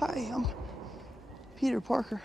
Hi, I'm Peter Parker.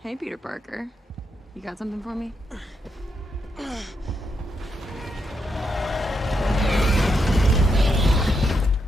Hey, Peter Parker. You got something for me? I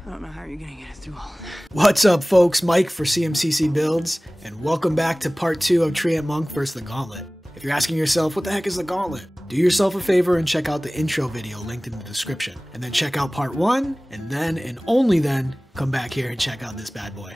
don't know how you're gonna get it through all of that. What's up, folks? Mike for CMCC Builds, and welcome back to part two of Treantmonk vs. the Gauntlet. If you're asking yourself, what the heck is the Gauntlet? Do yourself a favor and check out the intro video linked in the description, and then check out part one, and then, and only then, come back here and check out this bad boy.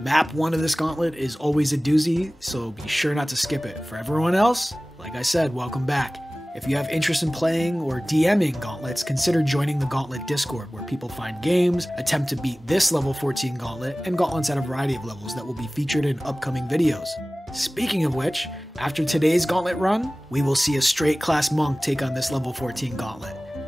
Map 1 of this gauntlet is always a doozy, so be sure not to skip it. For everyone else, like I said, welcome back. If you have interest in playing or DMing gauntlets, consider joining the Gauntlet Discord, where people find games, attempt to beat this level 14 gauntlet, and gauntlets at a variety of levels that will be featured in upcoming videos. Speaking of which, after today's gauntlet run, we will see a straight class monk take on this level 14 gauntlet.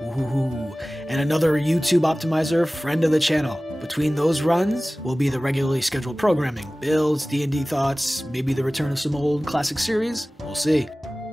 Ooh, and another YouTube optimizer, friend of the channel. Between those runs will be the regularly scheduled programming, builds, D&D thoughts, maybe the return of some old classic series. We'll see.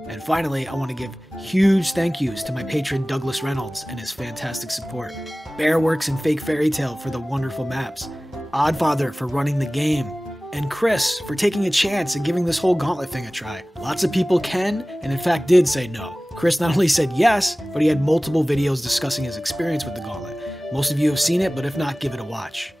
And finally, I want to give huge thank yous to my patron Douglas Reynolds and his fantastic support. Bearworks and Fake Fairy Tale for the wonderful maps. Oddfather for running the game. And Chris for taking a chance and giving this whole gauntlet thing a try. Lots of people can, and in fact did say no. Chris not only said yes, but he had multiple videos discussing his experience with the gauntlet. Most of you have seen it, but if not, give it a watch.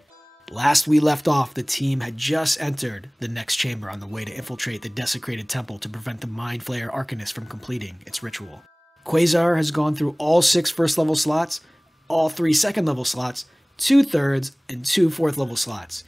Last we left off, the team had just entered the next chamber on the way to infiltrate the desecrated temple to prevent the Mind Flayer Arcanist from completing its ritual. Kwayzar has gone through all six first level slots, all three second level slots, two thirds, and two fourth level slots,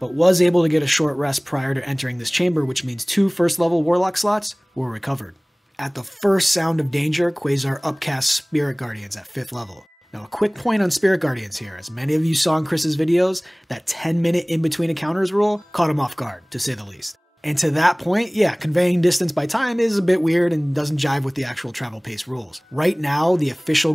but was able to get a short rest prior to entering this chamber, which means two first level Warlock slots were recovered. At the first sound of danger, Kwayzar upcasts Spirit Guardians at 5th level. Now, a quick point on Spirit Guardians here. As many of you saw in Chris's videos, that 10 minute in between encounters rule caught him off guard, to say the least. And to that point, yeah, conveying distance by time is a bit weird and doesn't jive with the actual travel pace rules. Right now, the official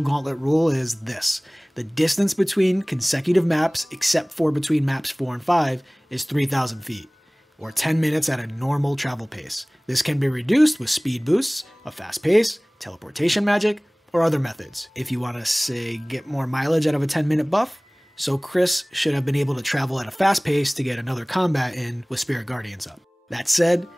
gauntlet rule is this the distance between consecutive maps, except for between maps 4 and 5, is 3,000 feet, or 10 minutes at a normal travel pace. This can be reduced with speed boosts, a fast pace, teleportation magic, or other methods if you want to, say, get more mileage out of a 10 minute buff. So Chris should have been able to travel at a fast pace to get another combat in with Spirit Guardians up. That said,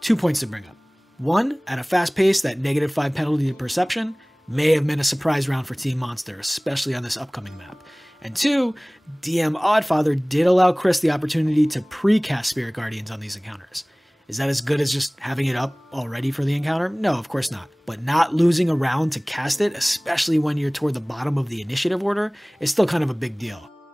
two points to bring up. One, at a fast pace, that negative 5 penalty to perception may have been a surprise round for Team Monster, especially on this upcoming map. And two, DM Oddfather did allow Chris the opportunity to pre-cast Spirit Guardians on these encounters. Is that as good as just having it up already for the encounter? No, of course not. But not losing a round to cast it, especially when you're toward the bottom of the initiative order, is still kind of a big deal.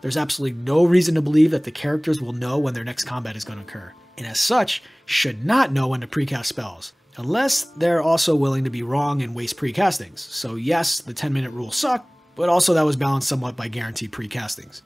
There's absolutely no reason to believe that the characters will know when their next combat is going to occur, and as such, should not know when to precast spells. Unless they're also willing to be wrong and waste precastings. So yes, the 10 minute rule sucked, but also that was balanced somewhat by guaranteed precastings.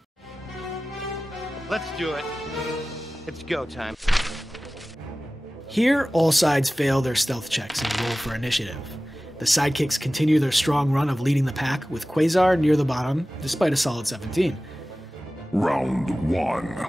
Let's do it. It's go time. Here, all sides fail their stealth checks and roll for initiative. The sidekicks continue their strong run of leading the pack, with Kwayzar near the bottom, despite a solid 17. Round one.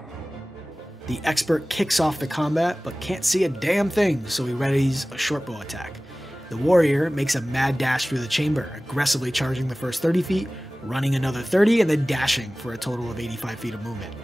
The expert kicks off the combat, but can't see a damn thing, so he readies a shortbow attack. The warrior makes a mad dash through the chamber, aggressively charging the first 30 feet, running another 30, and then dashing for a total of 85 feet of movement.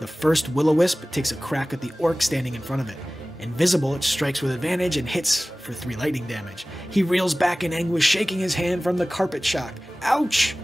The first Will-O-Wisp takes a crack at the orc standing in front of it. Invisible, it strikes with advantage and hits for 3 lightning damage. He reels back in anguish, shaking his hand from the carpet shock. Ouch!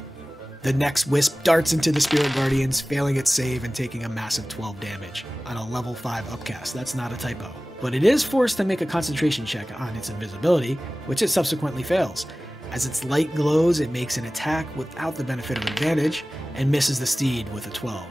The next Wisp darts into the Spirit Guardians, failing its save and taking a massive 12 damage on a level 5 upcast. That's not a typo. But it is forced to make a concentration check on its invisibility, which it subsequently fails. As its light glows, it makes an attack without the benefit of advantage and misses the steed with a 12.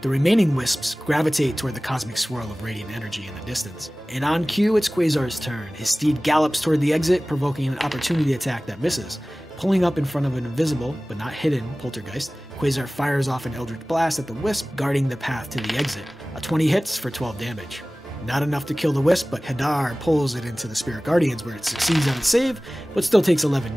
The remaining wisps gravitate toward the cosmic swirl of radiant energy in the distance. And on cue, it's Kwayzar's turn. His steed gallops toward the exit, provoking an opportunity attack that misses. Pulling up in front of an invisible, but not hidden, poltergeist, Kwayzar fires off an Eldritch Blast at the wisp, guarding the path to the exit. A 20 hits for 12 damage. Not enough to kill the wisp, but Hadar pulls it into the Spirit Guardians where it succeeds on its save, but still takes 11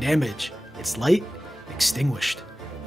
damage. Its light extinguished.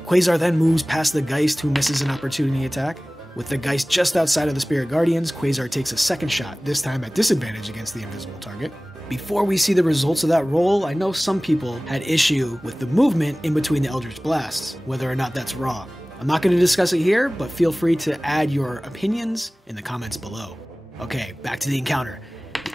Kwayzar then moves past the Geist who misses an opportunity attack. With the Geist just outside of the Spirit Guardians, Kwayzar takes a second shot, this time at disadvantage against the invisible target. Before we see the results of that roll, I know some people had issue with the movement in between the Eldritch Blasts, whether or not that's raw. I'm not going to discuss it here, but feel free to add your opinions in the comments below. Okay, back to the encounter.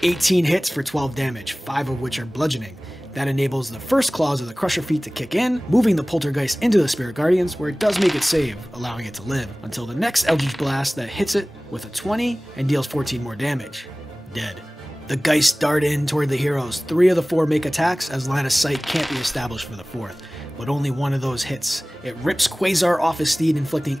18 hits for 12 damage, 5 of which are bludgeoning. That enables the first clause of the Crusher feat to kick in, moving the Poltergeist into the Spirit Guardians, where it does make it save, allowing it to live, until the next Eldritch Blast that hits it with a 20 and deals 14 more damage. Dead. The Geist dart in toward the heroes. Three of the four make attacks, as line of sight can't be established for the fourth, but only one of those hits. It rips Kwayzar off his steed, inflicting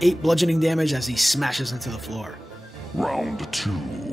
8 bludgeoning damage as he smashes into the floor. Round 2.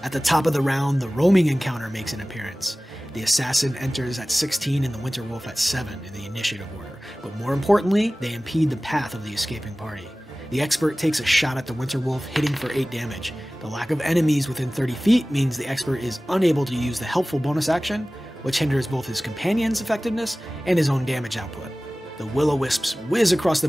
At the top of the round, the roaming encounter makes an appearance. The assassin enters at 16 and the Winter Wolf at 7 in the initiative order, but more importantly, they impede the path of the escaping party. The expert takes a shot at the Winter Wolf, hitting for 8 damage. The lack of enemies within 30 feet means the expert is unable to use the helpful bonus action, which hinders both his companion's effectiveness and his own damage output. The Will-O-Wisps whiz across the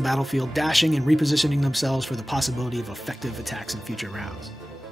battlefield, dashing and repositioning themselves for the possibility of effective attacks in future rounds.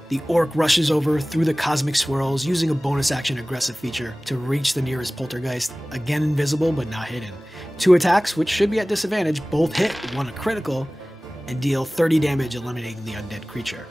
The orc rushes over through the cosmic swirls, using a bonus action aggressive feature to reach the nearest poltergeist, again invisible but not hidden. Two attacks, which should be at disadvantage, both hit, one a critical, and deal 30 damage eliminating the undead creature.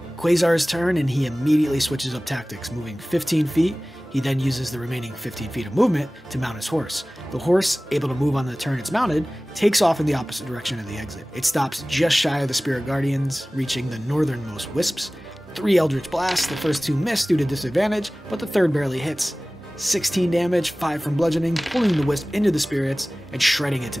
Kwayzar's turn and he immediately switches up tactics, moving 15 feet. He then uses the remaining 15 feet of movement to mount his horse. The horse, able to move on the turn it's mounted, takes off in the opposite direction of the exit. It stops just shy of the Spirit Guardians, reaching the northernmost wisps. Three Eldritch Blasts, the first two miss due to disadvantage, but the third barely hits. 16 damage, 5 from bludgeoning, pulling the wisp into the spirits and shredding it to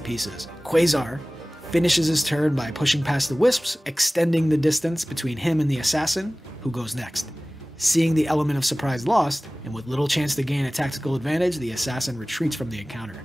pieces. Kwayzar, finishes his turn by pushing past the wisps, extending the distance between him and the assassin, who goes next. Seeing the element of surprise lost, and with little chance to gain a tactical advantage, the assassin retreats from the encounter.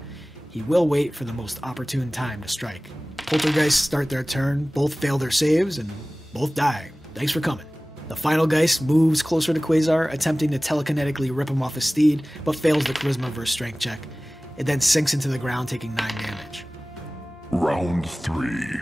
He will wait for the most opportune time to strike. Poltergeists start their turn, both fail their saves, and both die. Thanks for coming. The final Geist moves closer to Kwayzar, attempting to telekinetically rip him off his steed, but fails the Charisma versus Strength check. It then sinks into the ground, taking 9 damage. Round 3.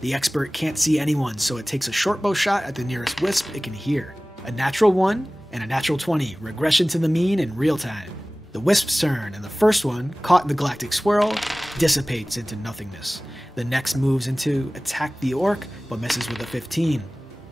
The expert can't see anyone, so it takes a short bow shot at the nearest wisp it can hear. A natural 1 and a natural 20, regression to the mean in real time. The wisp's turn, and the first one, caught in the galactic swirl, dissipates into nothingness. The next moves into attack the orc, but misses with a 15.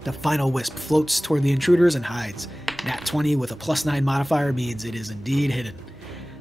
The final wisp floats toward the intruders and hides. Nat 20 with a plus 9 modifier means it is indeed hidden.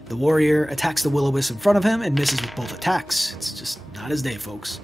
The warrior attacks the will-o-wisp in front of him and misses with both attacks. It's just not his day, folks.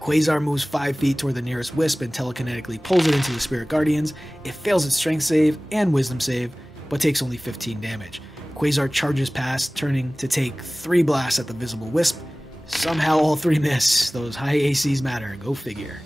Kwayzar moves 5 feet toward the nearest wisp and telekinetically pulls it into the Spirit Guardians. It fails its strength save and wisdom save, but takes only 15 damage. Kwayzar charges past, turning to take 3 blasts at the visible wisp. Somehow all 3 miss. Those high ACs matter, go figure.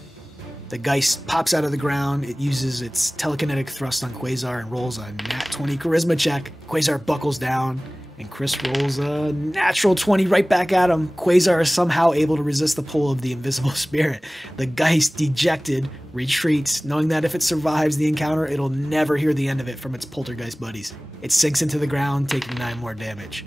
The Geist pops out of the ground. It uses its telekinetic thrust on Kwayzar and rolls a nat 20 charisma check. Kwayzar buckles down, and Chris rolls a natural 20 right back at him. Kwayzar is somehow able to resist the pull of the invisible spirit. The Geist, dejected, retreats, knowing that if it survives the encounter, it'll never hear the end of it from its poltergeist buddies. It sinks into the ground, taking 9 more damage.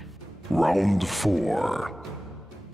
Round 4.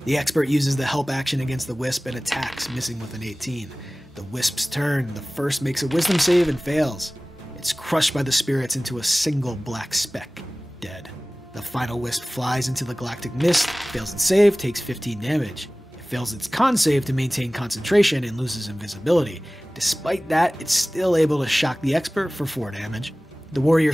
The expert uses the help action against the Wisp and attacks, missing with an 18. The Wisp's turn. The first makes a wisdom save and fails. It's crushed by the spirits into a single black speck, dead. The final Wisp flies into the galactic mist, fails its save, takes 15 damage. It fails its con save to maintain concentration and loses invisibility. Despite that, it's still able to shock the expert for 4 damage. The warrior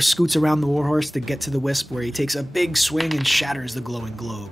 scoots around the warhorse to get to the Wisp where he takes a big swing and shatters the glowing globe.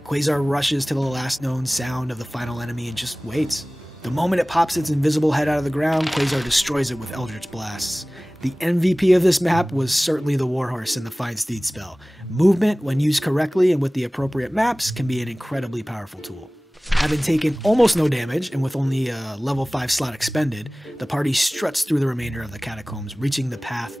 Kwayzar rushes to the last known sound of the final enemy and just waits. The moment it pops its invisible head out of the ground, Kwayzar destroys it with Eldritch Blasts. The MVP of this map was certainly the Warhorse and the Find Steed spell. Movement, when used correctly and with the appropriate maps, can be an incredibly powerful tool. Having taken almost no damage, and with only a level 5 slot expended, the party struts through the remainder of the catacombs, reaching the path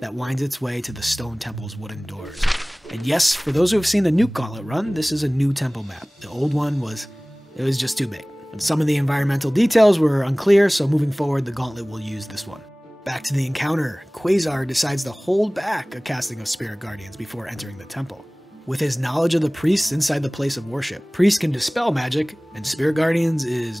that winds its way to the Stone Temple's wooden doors. And yes, for those who have seen the Nuke Gauntlet run, this is a new temple map. The old one was, it was just too big. And some of the environmental details were unclear, so moving forward, the Gauntlet will use this one. Back to the encounter, Kwayzar decides to hold back a casting of Spirit Guardians before entering the temple. With his knowledge of the priests inside the place of worship, priests can dispel magic, and Spirit Guardians is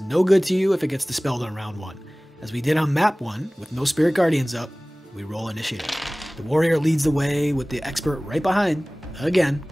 no good to you if it gets dispelled on round 1. As we did on map 1, with no Spirit Guardians up, we roll initiative. The warrior leads the way with the expert right behind, again.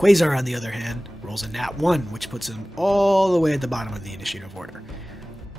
Kwayzar, on the other hand, rolls a nat 1, which puts him all the way at the bottom of the initiative order.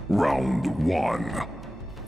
Round 1.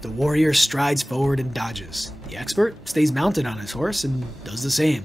The warrior strides forward and dodges. The expert stays mounted on his horse and does the same.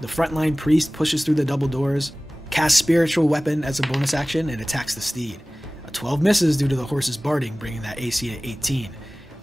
The frontline priest pushes through the double doors, casts spiritual weapon as a bonus action, and attacks the steed. A 12 misses due to the horse's barding, bringing that AC to 18.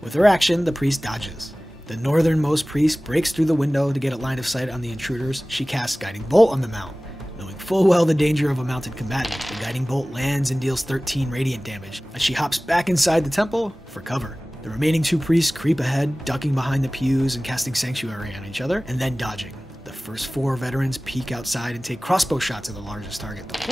With her action, the priest dodges. The northernmost priest breaks through the window to get a line of sight on the intruders. She casts Guiding Bolt on the mount. Knowing full well the danger of a mounted combatant, the Guiding Bolt lands and deals 13 radiant damage as she hops back inside the temple for cover. The remaining two priests creep ahead, ducking behind the pews and casting Sanctuary on each other, and then dodging. The first four veterans peek outside and take crossbow shots at the largest target, the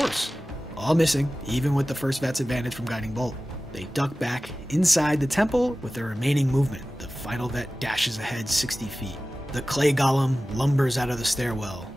horse. All missing, even with the first vet's advantage from Guiding Bolt. They duck back inside the temple with their remaining movement. The final vet dashes ahead 60 feet. The clay golem lumbers out of the stairwell.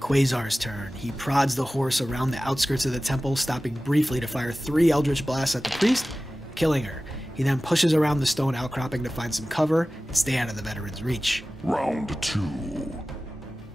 Kwayzar's turn. He prods the horse around the outskirts of the temple, stopping briefly to fire three Eldritch Blasts at the priest, killing her. He then pushes around the stone outcropping to find some cover and stay out of the veteran's reach. Round two.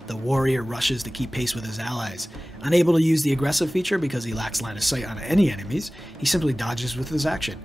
The warrior rushes to keep pace with his allies. Unable to use the aggressive feature because he lacks line of sight on any enemies, he simply dodges with his action.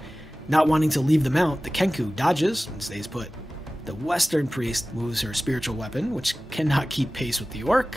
Not wanting to leave the mount, the Kenku dodges and stays put. The Western priest moves her spiritual weapon, which cannot keep pace with the orc.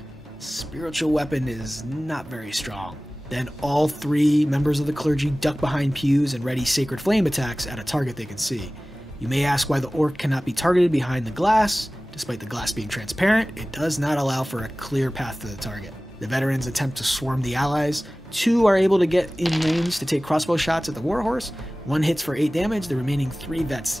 Spiritual weapon is not very strong. Then all three members of the clergy duck behind pews and ready sacred flame attacks at a target they can see. You may ask why the orc cannot be targeted behind the glass. Despite the glass being transparent, it does not allow for a clear path to the target. The veterans attempt to swarm the allies. Two are able to get in range to take crossbow shots at the warhorse. One hits for 8 damage, the remaining 3 vets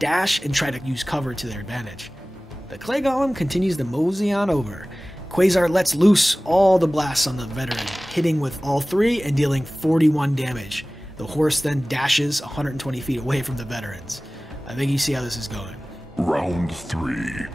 dash and try to use cover to their advantage. The clay golem continues to mosey on over. Kwayzar lets loose all the blasts on the veteran, hitting with all three and dealing 41 damage. The horse then dashes 120 feet away from the veterans. I think you see how this is going. Round three.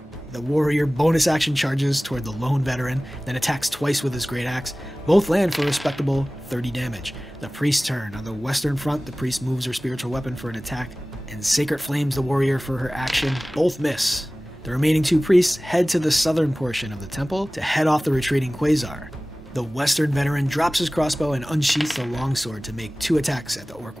The warrior bonus action charges toward the lone veteran, then attacks twice with his great axe. Both land for a respectable 30 damage. The priest's turn. On the western front, the priest moves her spiritual weapon for an attack, and Sacred Flames the warrior for her action. Both miss. The remaining two priests head to the southern portion of the temple to head off the retreating Kwayzar. The western veteran drops his crossbow and unsheaths the longsword to make two attacks at the orc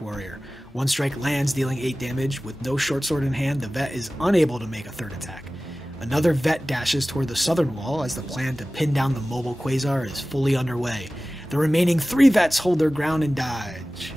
warrior. One strike lands, dealing 8 damage. With no short sword in hand, the vet is unable to make a third attack. Another vet dashes toward the southern wall as the plan to pin down the mobile Kwayzar is fully underway. The remaining three vets hold their ground and dodge.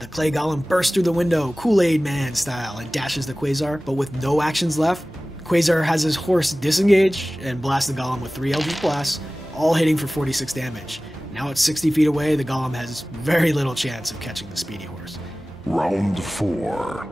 The clay golem bursts through the window, Kool Aid Man style, and dashes the Kwayzar, but with no actions left, Kwayzar has his horse disengage and blast the golem with three Eldritch Blasts, all hitting for 46 damage. Now it's 60 feet away, the golem has very little chance of catching the speedy horse. Round four.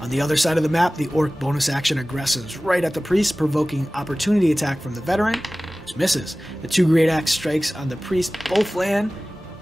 On the other side of the map, the orc bonus action aggresses right at the priest, provoking opportunity attack from the veteran, which misses. The two great axe strikes on the priest both land,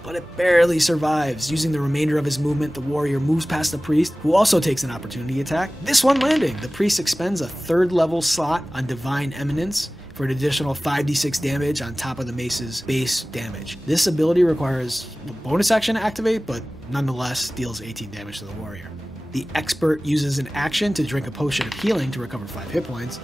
but it barely survives. Using the remainder of his movement, the warrior moves past the priest, who also takes an opportunity attack. This one landing. The priest expends a third level slot on Divine Eminence for an additional 5d6 damage on top of the mace's base damage. This ability requires a bonus action to activate, but nonetheless deals 18 damage to the warrior. The expert uses an action to drink a potion of healing to recover 5 hit points,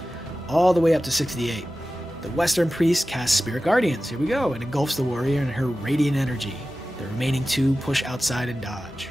all the way up to 68. The Western Priest casts Spirit Guardians, here we go, and engulfs the warrior in her radiant energy. The remaining two push outside and dodge.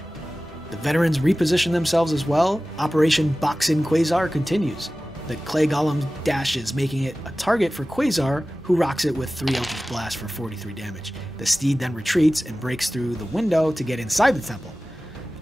The veterans reposition themselves as well. Operation Box in Kwayzar continues. The Clay Golem dashes, making it a target for Kwayzar, who rocks it with 3 Eldritch Blast for 43 damage. The steed then retreats and breaks through the window to get inside the temple.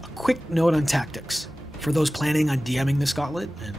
A quick note on tactics. For those planning on DMing this gauntlet, and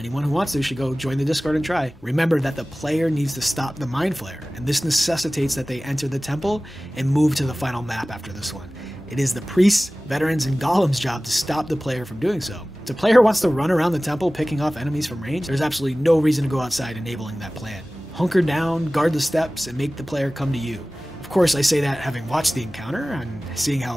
anyone who wants to should go join the Discord and try. Remember that the player needs to stop the Mind Flayer, and this necessitates that they enter the temple and move to the final map after this one. It is the priests, veterans, and golems' job to stop the player from doing so. If the player wants to run around the temple picking off enemies from range, there's absolutely no reason to go outside enabling that plan. Hunker down, guard the steps, and make the player come to you. Of course, I say that having watched the encounter and seeing how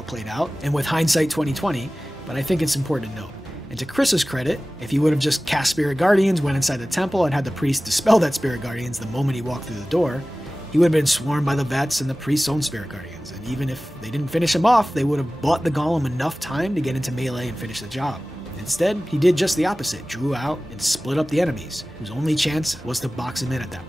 it played out, and with hindsight 2020, but I think it's important to note. And to Chris's credit, if he would have just cast Spirit Guardians, went inside the temple, and had the priest dispel that Spirit Guardians the moment he walked through the door, he would have been swarmed by the vets and the priest's own Spirit Guardians. And even if they didn't finish him off, they would have bought the golem enough time to get into melee and finish the job. Instead, he did just the opposite, drew out and split up the enemies, whose only chance was to box him in at that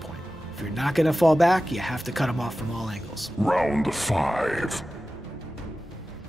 point. If you're not gonna fall back, you have to cut him off from all angles. Round five.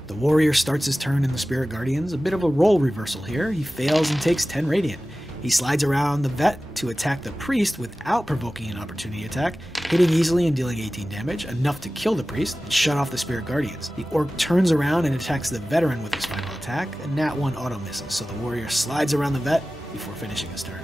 The warrior starts his turn in the Spirit Guardians, a bit of a role reversal here. He fails and takes 10 radiant. He slides around the vet to attack the priest without provoking an opportunity attack, hitting easily and dealing 18 damage, enough to kill the priest and shut off the Spirit Guardians. The orc turns around and attacks the veteran with his final attack, and Nat 1 auto misses, so the warrior slides around the vet before finishing his turn.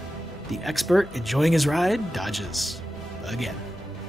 The expert, enjoying his ride, dodges. Again.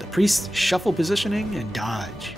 The priest shuffle positioning and dodge.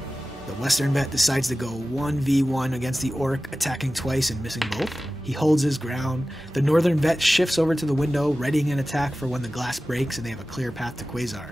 The Western vet decides to go 1v1 against the orc, attacking twice and missing both. He holds his ground. The Northern vet shifts over to the window, readying an attack for when the glass breaks and they have a clear path to Kwayzar.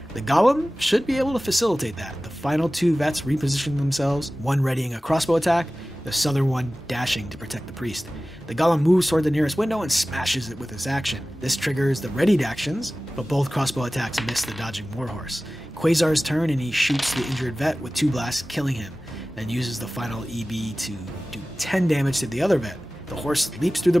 The Golem should be able to facilitate that. The final two vets reposition themselves, one readying a crossbow attack, the southern one dashing to protect the priest. The Golem moves toward the nearest window and smashes it with his action. This triggers the readied actions, but both crossbow attacks miss the dodging warhorse. Kwayzar's turn and he shoots the injured vet with two blasts, killing him, then uses the final EB to do 10 damage to the other vet. The horse leaps through the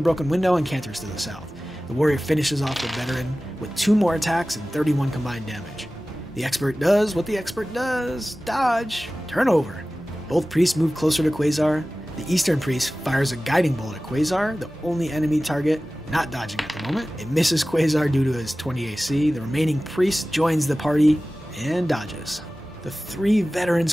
broken window and canters to the south. The warrior finishes off the veteran with two more attacks and 31 combined damage. The expert does what the expert does dodge, turnover. Both priests move closer to Kwayzar. The eastern priest fires a guiding bolt at Kwayzar, the only enemy target not dodging at the moment. It misses Kwayzar due to his 20 AC. The remaining priest joins the party and dodges. The three veterans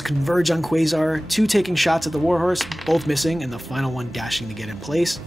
converge on Kwayzar, two taking shots at the Warhorse, both missing, and the final one dashing to get in place.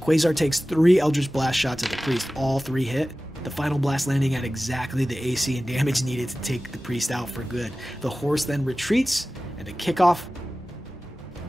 Kwayzar takes three Eldritch Blast shots at the priest, all three hit. The final blast landing at exactly the AC and damage needed to take the priest out for good. The horse then retreats, and to kick off,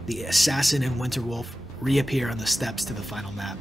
the assassin and Winterwolf reappear on the steps to the final map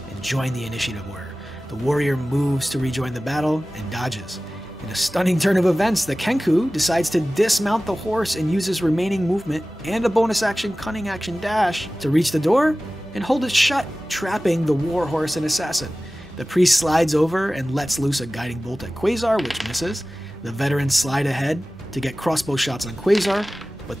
and join the initiative order. The warrior moves to rejoin the battle and dodges. In a stunning turn of events, the Kenku decides to dismount the horse and use his remaining movement and a bonus action cunning action dash to reach the door and hold it shut, trapping the warhorse and assassin. The priest slides over and lets loose a guiding bolt at Kwayzar, which misses. The veterans slide ahead to get crossbow shots on Kwayzar, but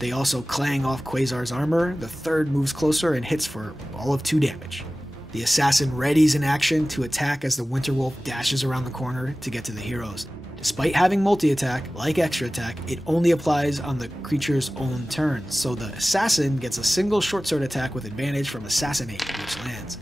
they also clang off Kwayzar's armor. The third moves closer and hits for all of two damage. The assassin readies in action to attack as the Winterwolf dashes around the corner to get to the heroes. Despite having multi-attack, like extra attack, it only applies on the creature's own turn, so the assassin gets a single short sword attack with advantage from assassinate, which lands.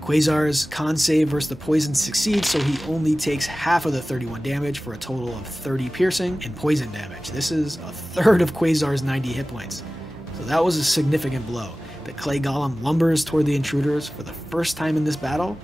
Kwayzar's con save versus the poison succeeds, so he only takes half of the 31 damage for a total of 30 piercing and poison damage. This is a third of Kwayzar's 90 hit points. So that was a significant blow. The clay golem lumbers toward the intruders for the first time in this battle.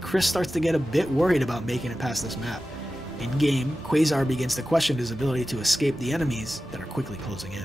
Chris starts to get a bit worried about making it past this map. In game, Kwayzar begins to question his ability to escape the enemies that are quickly closing in.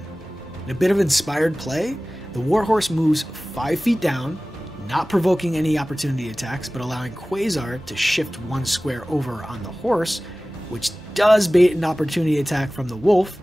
In a bit of inspired play, the Warhorse moves 5 feet down, not provoking any opportunity attacks, but allowing Kwayzar to shift one square over on the horse, which does bait an opportunity attack from the wolf.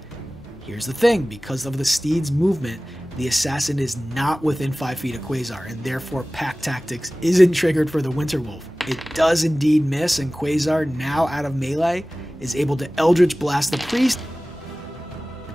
Here's the thing because of the steed's movement, the assassin is not within 5 feet of Kwayzar, and therefore pack tactics isn't triggered for the Winter Wolf. It does indeed miss, and Kwayzar, now out of melee, is able to Eldritch Blast the priest,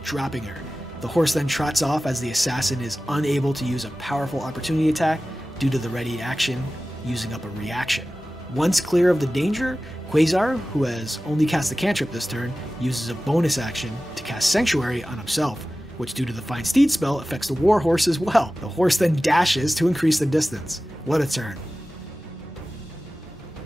dropping her. The horse then trots off as the assassin is unable to use a powerful opportunity attack due to the ready action, using up a reaction. Once clear of the danger, Kwayzar, who has only cast the cantrip this turn, uses a bonus action to cast Sanctuary on himself, which due to the Find Steed spell affects the warhorse as well. The horse then dashes to increase the distance. What a turn.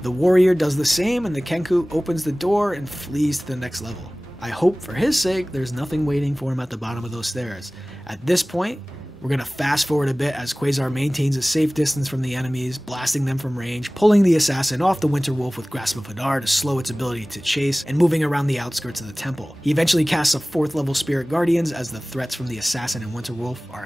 The warrior does the same and the Kenku opens the door and flees to the next level. I hope for his sake there's nothing waiting for him at the bottom of those stairs. At this point, we're going to fast forward a bit as Kwayzar maintains a safe distance from the enemies, blasting them from range, pulling the assassin off the Winter Wolf with Grasp of Hadar to slow its ability to chase, and moving around the outskirts of the temple. He eventually casts a 4th level Spirit Guardians as the threats from the assassin and Winter Wolf are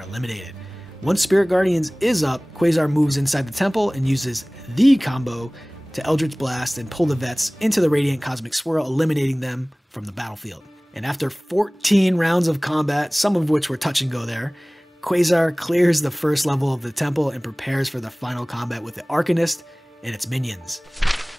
eliminated. Once Spirit Guardians is up, Kwayzar moves inside the temple and uses the combo to Eldritch Blast and pull the vets into the Radiant Cosmic Swirl, eliminating them from the battlefield. And after 14 rounds of combat, some of which were touch and go there, Kwayzar clears the first level of the temple and prepares for the final combat with the Arcanist and its minions.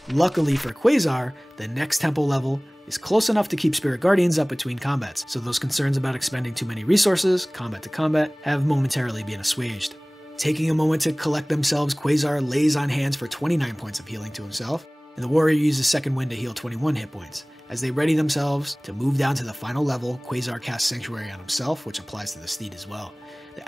Luckily for Kwayzar, the next temple level is close enough to keep Spirit Guardians up between combats, so those concerns about expending too many resources, combat to combat, have momentarily been assuaged. Taking a moment to collect themselves, Kwayzar lays on hands for 29 points of healing to himself, and the warrior uses second wind to heal 21 hit points. As they ready themselves to move down to the final level, Kwayzar casts Sanctuary on himself, which applies to the steed as well. The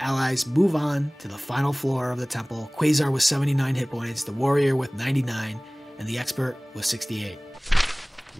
allies move on to the final floor of the temple, Kwayzar with 79 hit points, the warrior with 99, and the expert with 68.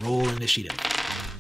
Roll initiative.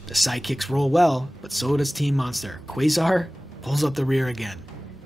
The sidekicks roll well, but so does Team Monster. Kwayzar pulls up the rear again.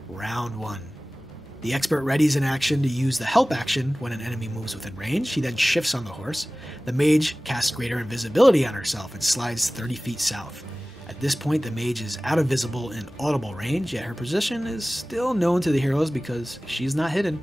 Round 1. The expert readies in action to use the help action when an enemy moves within range. He then shifts on the horse. The mage casts greater invisibility on herself and slides 30 feet south. At this point, the mage is out of visible and audible range, yet her position is still known to the heroes because she's not hidden.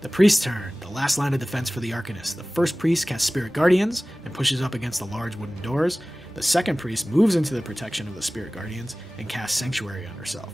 The priest's turn, the last line of defense for the Arcanist. The first priest casts Spirit Guardians and pushes up against the large wooden doors. The second priest moves into the protection of the Spirit Guardians and casts Sanctuary on herself.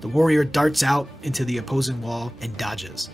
The warrior darts out into the opposing wall and dodges.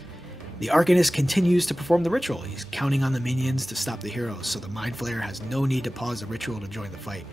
The Arcanist continues to perform the ritual. He's counting on the minions to stop the heroes, so the Mind Flayer has no need to pause the ritual to join the fight.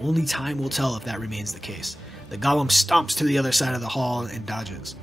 Only time will tell if that remains the case. The golem stomps to the other side of the hall and dodges.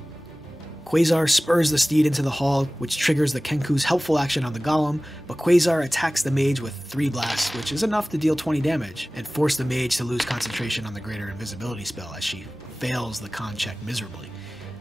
Kwayzar spurs the steed into the hall, which triggers the Kenku's helpful action on the golem, but Kwayzar attacks the mage with 3 blasts, which is enough to deal 20 damage, and force the mage to lose concentration on the greater invisibility spell as she fails the con check miserably.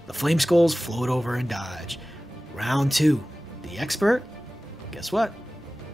The Flame Skulls float over and dodge. Round 2. The expert? Guess what?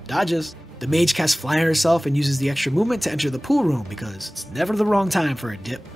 Dodges. The mage casts Fly on herself and uses the extra movement to enter the pool room because it's never the wrong time for a dip.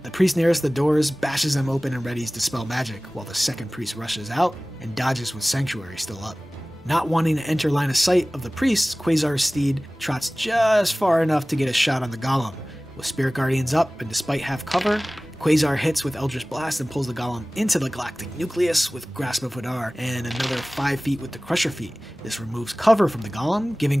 The priest nearest the doors bashes them open and readies to spell magic, while the second priest rushes out and dodges with Sanctuary still up. Not wanting to enter line of sight of the priests, Kwayzar's steed trots just far enough to get a shot on the golem. With Spirit Guardians up and despite half cover, Kwayzar hits with Eldritch Blast and pulls the golem into the galactic nucleus with Grasp of Hadar and another 5 feet with the Crusher Feat. This removes cover from the golem, giving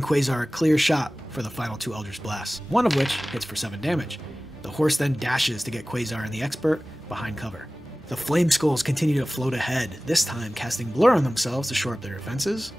Kwayzar a clear shot for the final two Eldritch Blasts, one of which hits for 7 damage. The horse then dashes to get Kwayzar and the expert behind cover. The Flame Skulls continue to float ahead, this time casting Blur on themselves to shore up their defenses.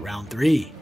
Round 3.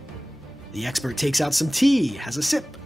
The expert takes out some tea, has a sip,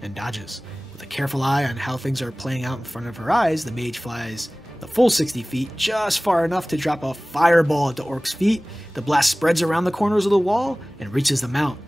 and dodges. With a careful eye on how things are playing out in front of her eyes, the mage flies the full 60 feet, just far enough to drop a fireball at the orc's feet. The blast spreads around the corners of the wall and reaches the mount.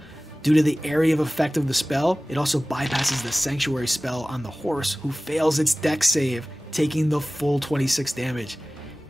Due to the area of effect of the spell, it also bypasses the Sanctuary spell on the horse, who fails its dex save, taking the full 26 damage.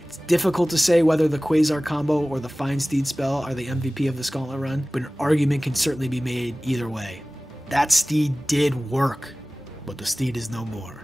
It's difficult to say whether the Kwayzar combo or the Find Steed spell are the MVP of this gauntlet run, but an argument can certainly be made either way. That steed did work, but the steed is no more.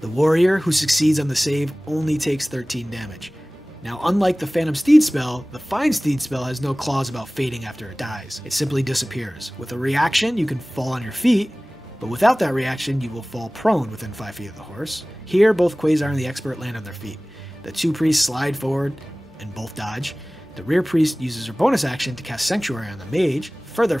The warrior who succeeds on the save only takes 13 damage. Now, unlike the Phantom Steed spell, the Find Steed spell has no clause about fading after it dies. It simply disappears. With a reaction, you can fall on your feet, but without that reaction, you will fall prone within 5 feet of the horse. Here, both Kwayzar and the expert land on their feet. The two priests slide forward and both dodge. The rear priest uses her bonus action to cast Sanctuary on the mage, further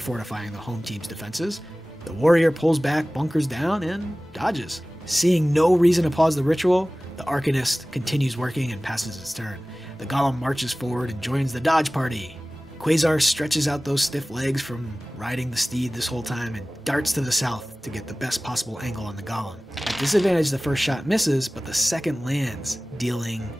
fortifying the home team's defenses. The warrior pulls back, bunkers down, and dodges. Seeing no reason to pause the ritual, the Arcanist continues working and passes its turn. The golem marches forward and joins the dodge party. Kwayzar stretches out those stiff legs from riding the steed this whole time and darts to the south to get the best possible angle on the golem. At disadvantage, the first shot misses, but the second lands, dealing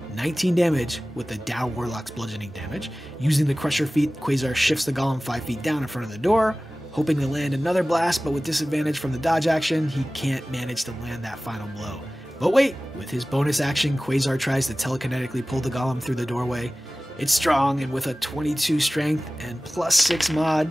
19 damage with the Dao Warlock's bludgeoning damage. Using the Crusher feat, Kwayzar shifts the golem 5 feet down in front of the door, hoping to land another blast, but with disadvantage from the dodge action, he can't manage to land that final blow. But wait, with his bonus action, Kwayzar tries to telekinetically pull the golem through the doorway. It's strong, and with a 22 strength and plus 6 mod,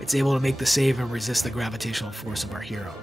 it's able to make the save and resist the gravitational force of our hero.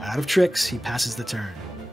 Out of tricks, he passes the turn.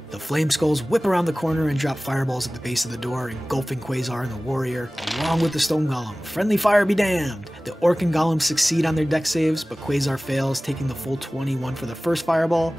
The flame skulls whip around the corner and drop fireballs at the base of the door, engulfing Kwayzar and the warrior, along with the stone golem. Friendly fire be damned! The orc and golem succeed on their dex saves, but Kwayzar fails, taking the full 21 for the first fireball,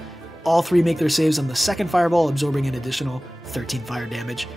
all three make their saves on the second fireball, absorbing an additional 13 fire damage.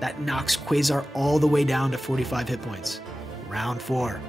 That knocks Kwayzar all the way down to 45 hit points. Round 4.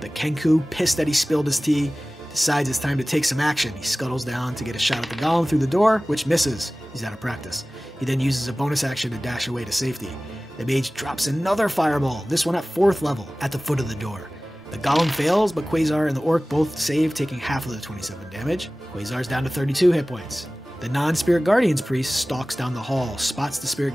The Kenku, pissed that he spilled his tea, decides it's time to take some action. He scuttles down to get a shot at the golem through the door, which misses. He's out of practice. He then uses a bonus action to dash away to safety. The mage drops another fireball, this one at 4th level, at the foot of the door. The golem fails, but Kwayzar and the orc both save, taking half of the 27 damage. Kwayzar's down to 32 hit points. The non Spirit Guardians priest stalks down the hall, spots the Spirit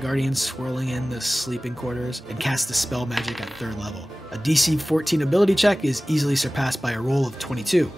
Guardians swirling in the sleeping quarters, and casts the spell magic at third level. A DC 14 ability check is easily surpassed by a roll of 22.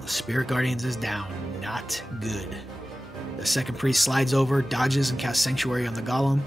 The Spirit Guardians is down. Not good. The second priest slides over, dodges, and casts Sanctuary on the Golem.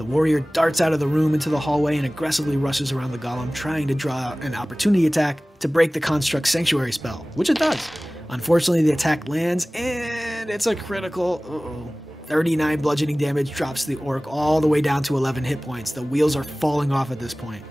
The warrior darts out of the room into the hallway and aggressively rushes around the golem, trying to draw out an opportunity attack to break the construct's sanctuary spell, which it does. Unfortunately, the attack lands and it's a critical. Uh-oh. 39 bludgeoning damage drops the orc all the way down to 11 hit points. The wheels are falling off at this point.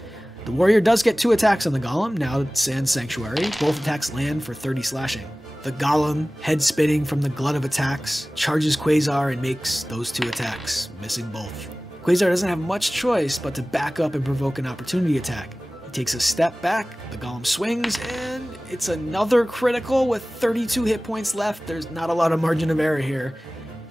The warrior does get two attacks on the golem, now sans sanctuary. Both attacks land for 30 slashing. The golem, head spinning from the glut of attacks, charges Kwayzar and makes those two attacks, missing both. Kwayzar doesn't have much choice but to back up and provoke an opportunity attack. He takes a step back, the golem swings, and it's another critical with 32 hit points left. There's not a lot of margin of error here.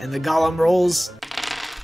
And the golem rolls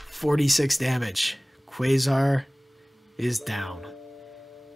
46 damage. Kwayzar is down.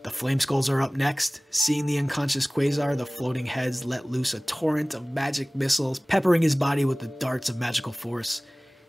The Flame Skulls are up next. Seeing the unconscious Kwayzar, the floating heads let loose a torrent of magic missiles, peppering his body with the darts of magical force.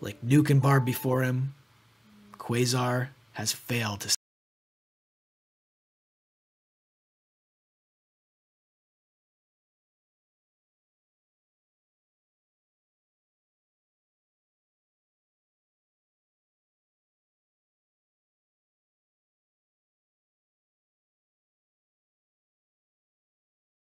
Like Nuke and Barb before him, Kwayzar has failed to